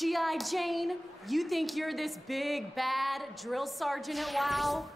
G.I. Jane, you think you're this big, bad drill sergeant at WoW?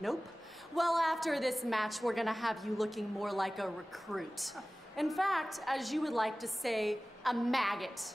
Nope. Well, after this match, we're gonna have you looking more like a recruit. In fact, as you would like to say, a maggot.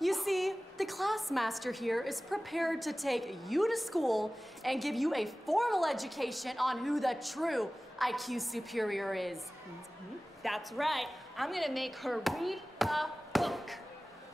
You see, the Classmaster here is prepared to take you to school and give you a formal education on who the true IQ superior is. Mm-hmm. That's right. I'm gonna make her read a book.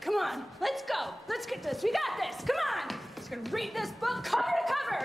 Come on, let's this. We got this. Come on. Just gonna read this book cover to cover.